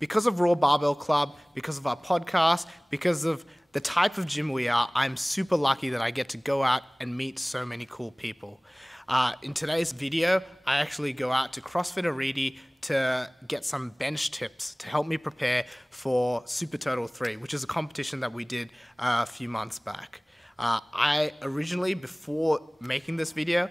Because of Raw Barbell Club, because of our podcast, because of the type of gym we are, I'm super lucky that I get to go out and meet so many cool people. Uh, in today's video, I actually go out to CrossFit Arete to get some bench tips to help me prepare for Super Total 3, which is a competition that we did uh, a few months back. Uh, I originally, before making this video,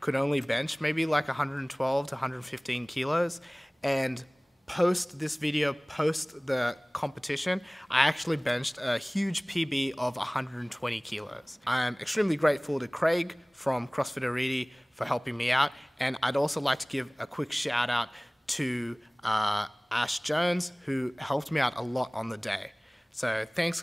could only bench maybe like 112 to 115 kilos. And post this video, post the competition, I actually benched a huge PB of 120 kilos. I'm extremely grateful to Craig from CrossFit Arete for helping me out. And I'd also like to give a quick shout out to uh, Ash Jones, who helped me out a lot on the day. So thanks,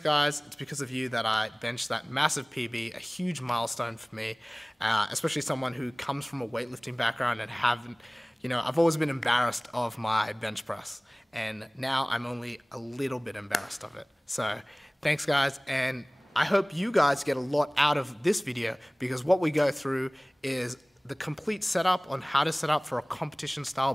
guys. It's because of you that I benched that massive PB, a huge milestone for me, uh, especially someone who comes from a weightlifting background and haven't you know, I've always been embarrassed of my bench press, and now I'm only a little bit embarrassed of it. So thanks, guys, and I hope you guys get a lot out of this video because what we go through is the complete setup on how to set up for a competition style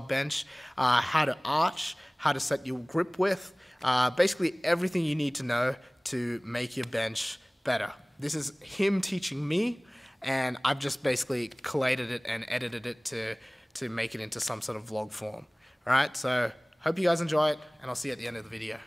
bench, uh, how to arch, how to set your grip width, uh, basically everything you need to know to make your bench better. This is him teaching me, and I've just basically collated it and edited it to to make it into some sort of vlog form. All right, so hope you guys enjoy it, and I'll see you at the end of the video.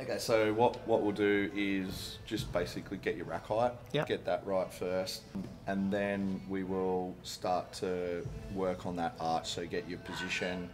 Okay, so what, what we'll do is just basically get your rack height, Yep. get that right first, and then we will start to work on that arch. So get your position,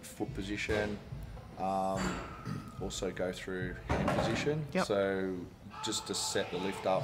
foot position, um, also go through hand position. Yep. So just to set the lift up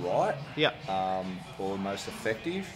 right, Yep. um, or most effective,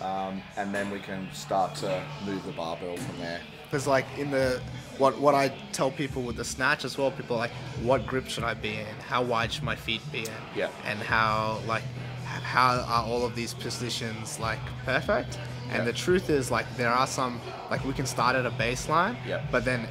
um, and then we can start to move the barbell from there. Because like in the what what I tell people with the snatch as well, people are like, what grip should I be in? How wide should my feet be in? Yeah. And how like how are all of these positions like perfect? And Yeah. the truth is like there are some like we can start at a baseline, Yeah. but then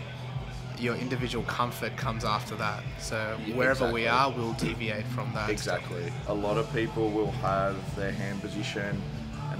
your individual comfort comes after that. So Yeah, wherever we are, we'll deviate from that. Exactly. A lot of people will have their hand position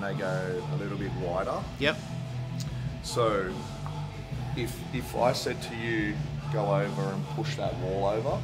and they go a little bit wider. Yep. So if if I said to you go over and push that wall over,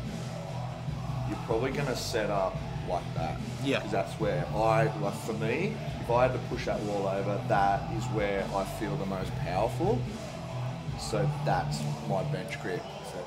you're probably going to set up like that. Yeah. Because that's where I like for me, if I had to push that wall over, that is where I feel the most powerful. So that's my bench grip. So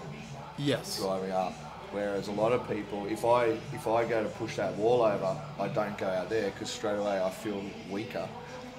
Yes. driving up. Whereas a lot of people, if I if I go to push that wall over, I don't go out there because straight away I feel weaker.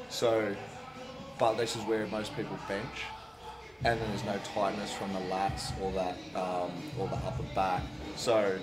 So, but this is where most people bench, and then there's no tightness from the lats or that um, or the upper back. So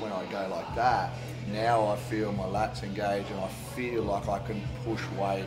when I go like that, now I feel my lats engage and I feel like I can push weight.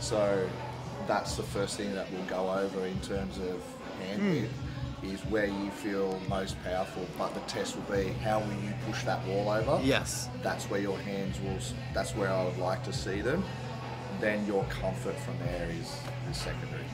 So that's the first thing that we'll go over in terms of hand width is where you feel most powerful. But the test will be how will you push that wall over? Yes. That's where your hands will. That's where I would like to see them. Then your comfort from there is, is secondary.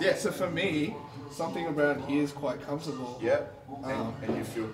Yeah, so for me, something around here is quite comfortable. Yep. And, Um, and you feel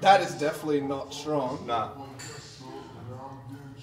That is definitely not strong. nah.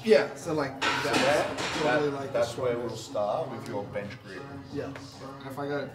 Yeah, so like So that's that, probably that- like that's where we'll start with your bench grip. Yeah. If I go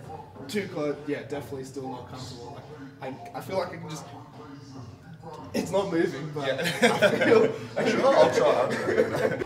too close, yeah, definitely still not comfortable. Like, I, I feel like I can just. It's not moving, but I feel. Actually, I'll try. I'll try.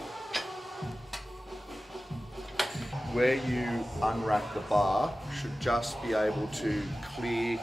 Where you unrack the bar should just be able to clear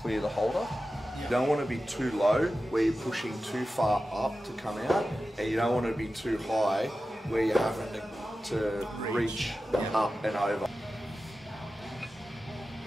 clear the holder. You don't want to be too low where you're pushing too far up to come out, and you don't want to be too high where you're having to, to reach up and over.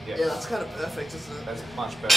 Yeah, that's kind of perfect, isn't it? That's much better.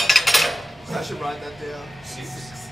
I should write that down. Six.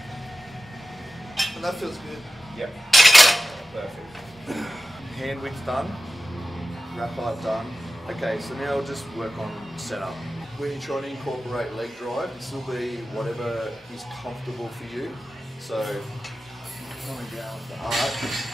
And that feels good. Yep. Perfect. Hand width done. Rack height done. Okay, so now I'll just work on setup. When you're trying to incorporate leg drive, this will be whatever is comfortable for you. So, coming down the arch.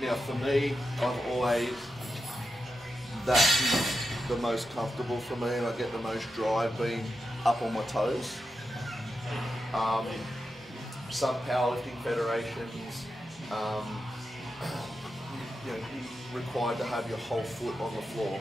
Now for me, I've always, that is the most comfortable for me and I get the most drive being up on my toes. Um, some powerlifting federations, um, you know, required to have your whole foot on the floor.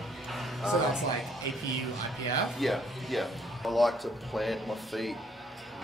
So Um, that's like APU, IPF. yeah, yeah. I like to plant my feet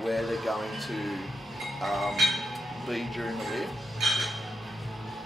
where they're going to um, be during the lift.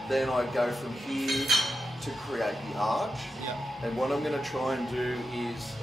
Then I go from here to create the arch. Yep. And what I'm going to try and do is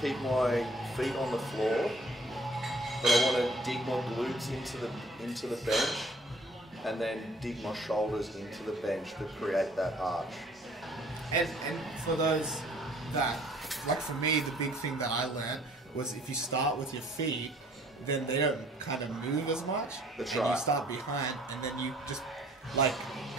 keep my feet on the floor, but I want to dig my glutes into the into the bench, and then dig my shoulders into the bench to create that arch. And and for those that like for me, the big thing that I learned was if you start with your feet, then they don't kind of move as much. That's and You right. start behind, and then you just like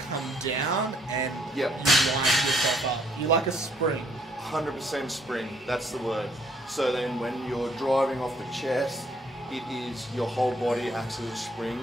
come down and Yep. you wind yourself up. You like a spring. 100% spring, that's the word. So then when you're driving off the chest, it is your whole body acts as a spring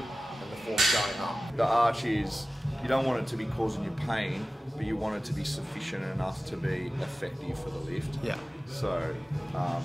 force going up. The arch is, you don't want it to be causing you pain, but you want it to be sufficient enough to be effective for the lift. Yeah. So um,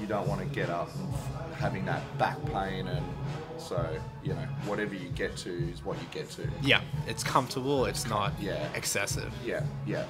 you don't want to get up and having that back pain and so, you know, whatever you get to is what you get to. Yeah, it's comfortable. It's not Yeah. excessive. Yeah, yeah.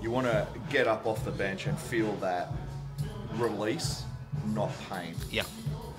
You want to get up off the bench and feel that release, not pain. Yeah,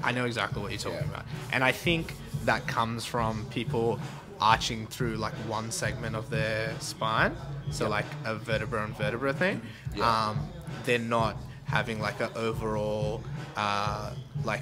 I know exactly what you're talking Yeah. about, and I think that comes from people arching through like one segment of their spine, so like a vertebra and vertebra thing. Yeah. Um, they're not having like an overall uh, like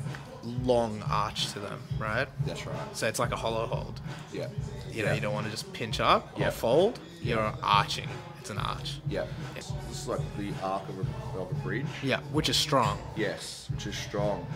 long arch to them, right? That's right. So it's like a hollow hold. Yeah. You know, yeah. you don't want to just pinch up or fold. You're arching. It's an arch. Yeah. Is like the arc of a, of a bridge. Yeah, which is strong. Yes, which is strong.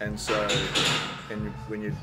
And so, and when you're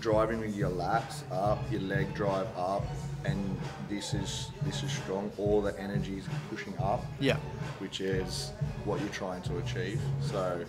driving with your lats up, your leg drive up, and this is this is strong. All the energy is pushing up. Yeah. which is what you're trying to achieve. So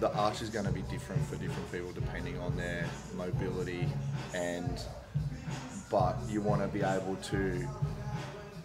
the arch is going to be different for different people depending on their mobility and but you want to be able to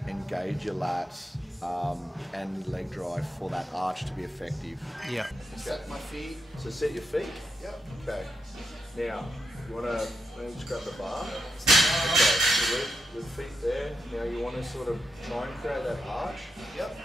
engage your lats um, and leg drive for that arch to be effective. Yeah. Set my feet. So set your feet. Yep. Okay. Now you want to just grab the bar. Okay. So with, with feet there. Now you want to sort of try and create that arch. Yep.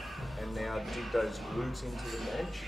And now dig those glutes into the bench.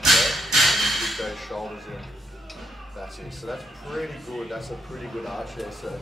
Okay. And dig those shoulders in. That's it. So that's pretty good. That's a pretty good arch there. So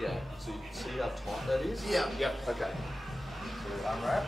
yeah. So you can see how tight that is. Yeah. Yep. Okay. So unrack.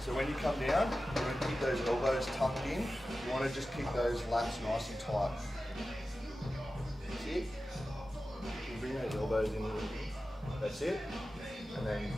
So when you come down, you want to keep those elbows tucked in. You want to just keep those lats nice and tight. That's it. You bring those elbows in. That's it. And then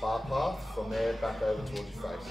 bar path from there back over towards your face.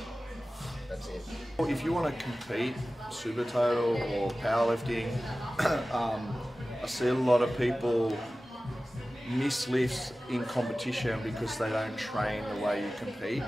That's it. If you want to compete, super total or powerlifting, um, I see a lot of people miss lifts in competition because they don't train the way you compete.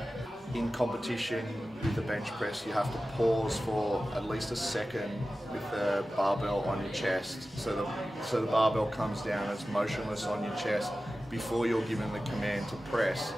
In competition with the bench press, you have to pause for at least a second with the barbell on your chest. So the so the barbell comes down, it's motionless on your chest before you're given the command to press.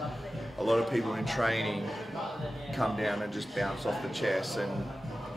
A lot of people in training come down and just bounce off the chest and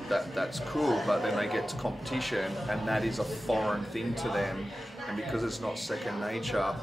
that that's cool, but then they get to competition and that is a foreign thing to them. And because it's not second nature,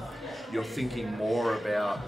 you're thinking more about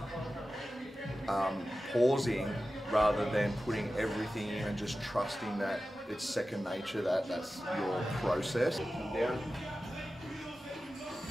um, pausing rather than putting everything in and just trusting that it's second nature, that that's your process. Down.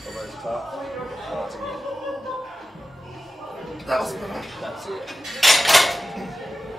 Elbows tucked. That was That's it.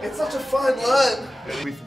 It's such a fine line. With,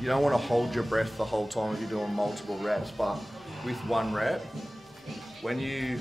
you don't want to hold your breath the whole time if you're doing multiple reps, but with one rep, when you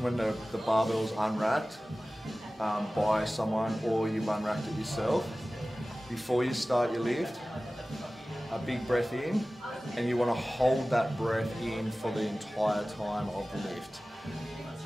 when the, the barbell's unracked um, by someone or you've unracked it yourself, before you start your lift, a big breath in, and you want to hold that breath in for the entire time of the lift.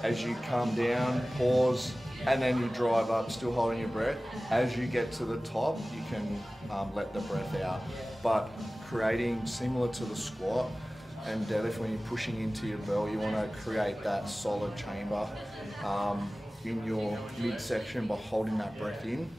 As you come down, pause, and then you drive up, still holding your breath. As you get to the top, you can um, let the breath out. But creating similar to the squat and deadlift, when you're pushing into your belt, you want to create that solid chamber um, in your midsection by holding that breath in,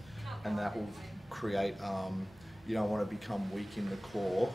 and that will create. Um, you don't want to become weak in the core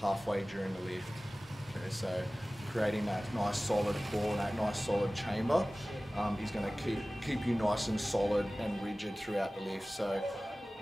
halfway during the lift. Okay, so creating that nice solid core, and that nice solid chamber, um, is going to keep keep you nice and solid and rigid throughout the lift. So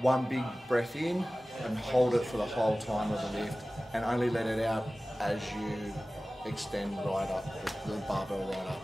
one big breath in and hold it for the whole time of the lift, and only let it out as you extend right up the, the barbell right up.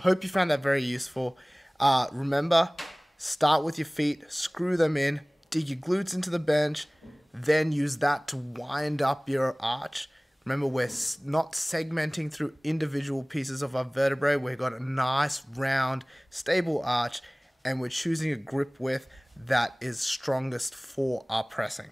Hope you found that very useful. Uh, remember, start with your feet, screw them in, dig your glutes into the bench, then use that to wind up your arch. Remember, we're not segmenting through individual pieces of our vertebrae. We've got a nice, round, stable arch, and we're choosing a grip width that is strongest for our pressing.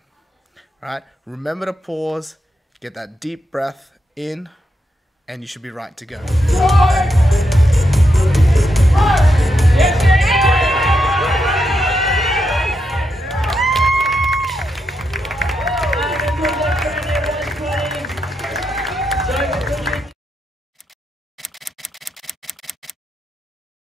Right? Remember to pause, get that deep breath in, and you should be right to go.